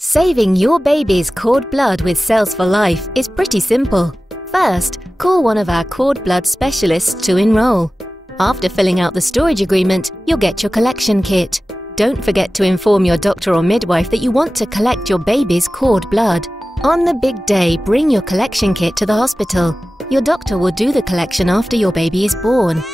Saving your baby's cord blood with Cells4Life is pretty simple. First, call one of our cord blood specialists to enroll. After filling out the storage agreement, you'll get your collection kit. Don't forget to inform your doctor or midwife that you want to collect your baby's cord blood. On the big day, bring your collection kit to the hospital. Your doctor will do the collection after your baby is born.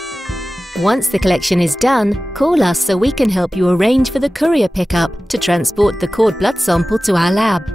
Once the collection is done, call us so we can help you arrange for the courier pickup to transport the cord blood sample to our lab.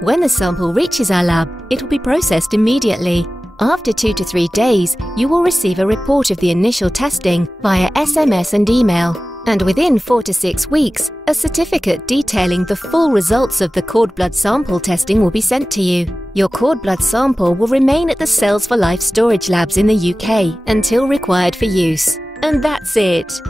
When the sample reaches our lab, it will be processed immediately. After two to three days, you will receive a report of the initial testing via SMS and email. And within four to six weeks, a certificate detailing the full results of the cord blood sample testing will be sent to you. Your cord blood sample will remain at the Cells4Life storage labs in the UK until required for use. And that's it.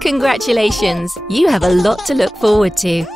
Congratulations! You have a lot to look forward to.